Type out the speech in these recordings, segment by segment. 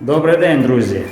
Добрий день, друзі.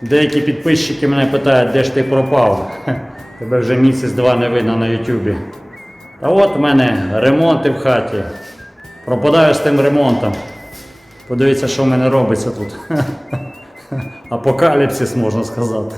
Деякі підписчики мене питають, де ж ти пропав. Тебе вже місяць-два не видно на Ютубі. Та от в мене ремонти в хаті. Пропадаю з тим ремонтом. Подивіться, що в мене робиться тут. Апокаліпсис, можна сказати.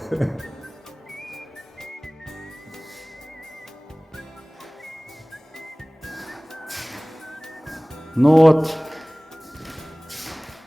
Ну от,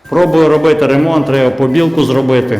Пробую робити ремонт, треба побілку зробити.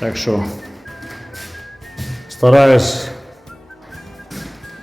Так що стараюсь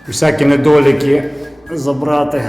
всякі недоліки забрати,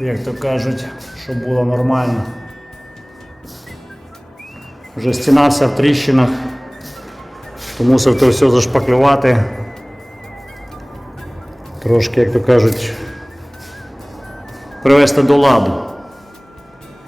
як то кажуть, щоб було нормально. Вже стіна вся в тріщинах, то мусив то все зашпаклювати. Трошки, як то кажуть, привести до ладу.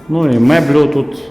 Ну і меблю тут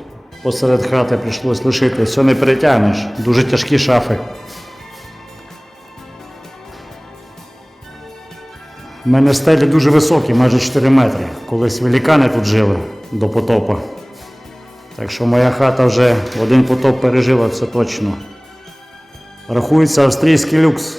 посеред хати прийшлось лишити, все не перетягнеш, дуже тяжкі шафи. У мене стелі дуже високі, майже 4 метри. Колись великани тут жили до потопу. Так що моя хата вже один потоп пережила, це точно. Рахується австрійський люкс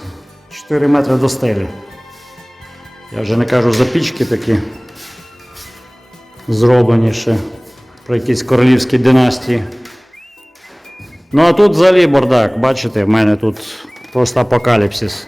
4 метри до стелі. Я вже не кажу за пічки такі зроблені ще при якійсь королівській династії. Ну а тут взагалі бардак, бачите, в мене тут просто апокаліпсис.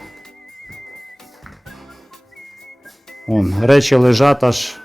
Вон, речі лежать аж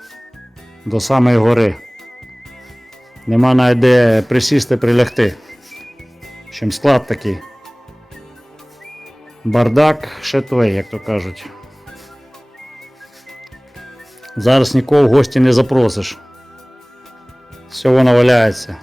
до самої гори. Нема навіть де присісти, прилягти. Чим склад такий. Бардак ще той, як то кажуть. Зараз нікого в гості не запросиш. Все воно валяється.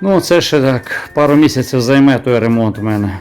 Ну, це ще так пару місяців займе той ремонт у мене.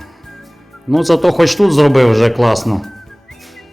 Ну, зато хоч тут зробив вже класно.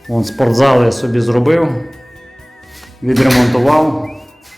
Вон спортзал я собі зробив, відремонтував,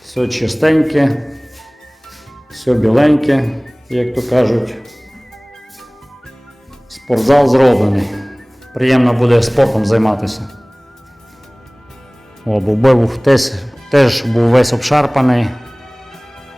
все чистеньке, все біленьке, як то кажуть. Спортзал зроблений. Приємно буде спортом займатися. О, був теж, теж був весь обшарпаний,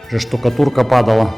вже штукатурка падала.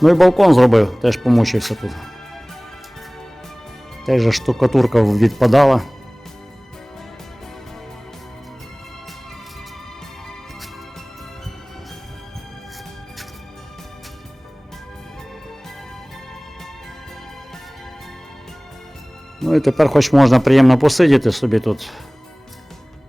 Ну і балкон зробив, теж помучився тут. Теж же штукатурка відпадала. Ну і тепер хоч можна приємно посидіти собі тут.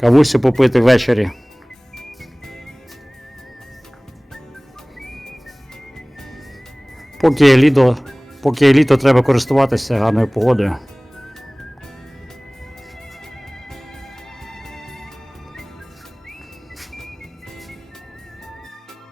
Кавусі попити ввечері. Поки літо, поки літо треба користуватися гарною погодою.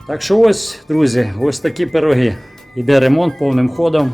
Так що ось, друзі, ось такі пироги. Іде ремонт повним ходом.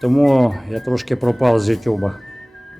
Тому я трошки пропав з Ютуба.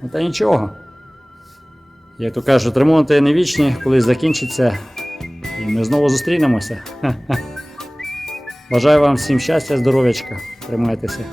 Ну та нічого. Як то кажуть, ремонти не вічні, колись закінчиться, і ми знову зустрінемося. Бажаю вам всім щастя, здоров'ячка. Тримайтеся.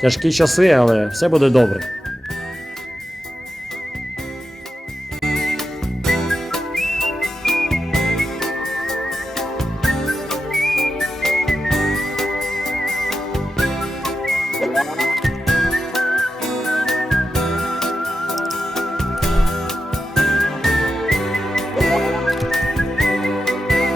Тяжкі часи, але все буде добре.